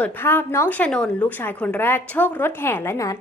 ปิดภาพน้องชนน ลูกชายคนแรกโชครถแห่และนัด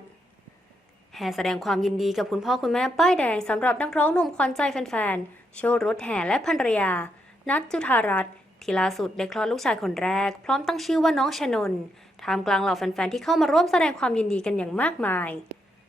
แห่แสดงความยินดีกับคุณพ่อคุณแม่ป้ายแดงสำหรับนักร้องหนุ่มขวัญใจแฟนๆ โชว์รถแห่และภรรยา นัทจุธารัตน์ที่ล่าสุดได้คลอดลูกชายคนแรก พร้อมตั้งชื่อว่าน้องชนนท่ามกลางเหล่าแฟนๆ ที่เข้ามาร่วมแสดงความยินดีกันอย่างมากมาย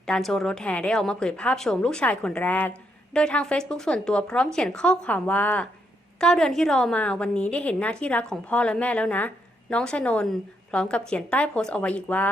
ดานโชว์รถแห่ได้ออกมาเผยภาพชมลูกชายคนแรก โดยทาง Facebook ส่วนตัวพร้อมเขียนข้อความว่า 9 เดือนที่รอมาวันนี้ได้เห็นหน้าที่รักของพ่อและแม่แล้วนะ น้องชนน พร้อมกับเขียนใต้โพสต์เอาไว้อีกว่า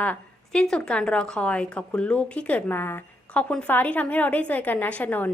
สิ้นสุดการรอคอยขอบคุณลูกที่เกิดมา ขอบคุณฟ้าที่ทำให้เราได้เจอกันนะชนน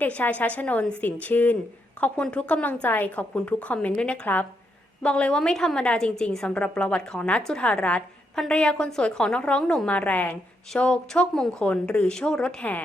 เด็กชายชัชนนสินชื่น ขอบคุณทุกกำลังใจขอบคุณทุกคอมเมนต์ด้วยนะครับ บอกเลยว่าไม่ธรรมดาจริง ๆสำหรับประวัติของนัทจุธารัตน์ภรรยาคนสวยของนักร้องหนุ่มมาแรง โชค โชคมงคล หรือโชครถแห่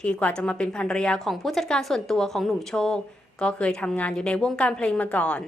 ที่กว่าจะมาเป็นภรรยาของผู้จัดการส่วนตัวของหนุ่มโชค ก็เคยทำงานอยู่ในวงการเพลงมาก่อน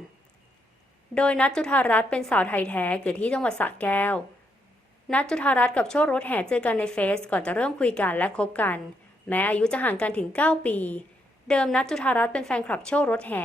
โดยนัทจุธารัตน์เป็นสาวไทยแท้เกิดที่จังหวัดสระแก้ว นัทจุธารัตน์กับโชครถแห่เจอกันในเฟซก่อนจะเริ่มคุยกันและคบกัน แม้อายุจะห่างกันถึง 9 ปี เดิมนัทจุธารัตน์เป็นแฟนคลับโชครถแห่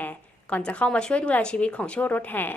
ก่อนจะเข้ามาช่วยดูแลชีวิตของโชครถแห่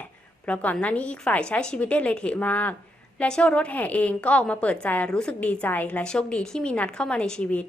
เพราะก่อนหน้านี้อีกฝ่ายใช้ชีวิตได้เละเทะมาก และโชครถแห่เองก็ออกมาเปิดใจรู้สึกดีใจ และโชคดีที่มีนัดเข้ามาในชีวิต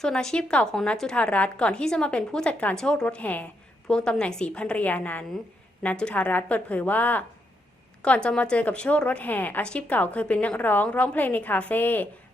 ส่วนอาชีพเก่าของนัทจุธารัตน์ก่อนที่จะมาเป็นผู้จัดการโชครถแห่พวงตำแหน่งสีภรรยานั้น นัทจุธารัตน์เปิดเผยว่า ก่อนจะมาเจอกับโชครถแห่อาชีพเก่าเคยเป็นนักร้องร้องเพลงในคาเฟ่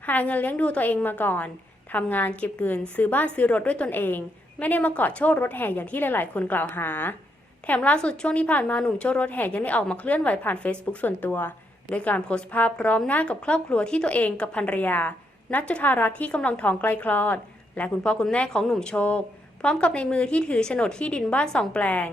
หาเงินเลี้ยงดูตัวเองมาก่อนทำงานเก็บเงินซื้อบ้านซื้อรถด้วยตนเอง ไม่ได้มาเกาะโชครถแห่อย่างที่หลาย ๆ คนกล่าวหา แถมล่าสุดช่วงที่ผ่านมาหนุ่มโชครถแห่ยังได้ออกมาเคลื่อนไหวผ่าน Facebook ส่วนตัวโดยการโพสต์ภาพพร้อมหน้ากับครอบครัวที่ตัวเองกับภรรยา นัทจุธารัตน์ที่กำลังท้องใกล้คลอด และคุณพ่อคุณแม่ของหนุ่มโชค พร้อมกับในมือที่ถือโฉนดที่ดินบ้านสองแปลง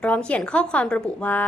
พร้อมเขียนข้อความระบุว่า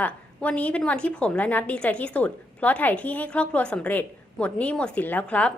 วันนี้เป็นวันที่ผมและนัดดีใจที่สุด เพราะถ่ายที่ให้ครอบครัวสำเร็จ หมดหนี้หมดสินแล้วครับ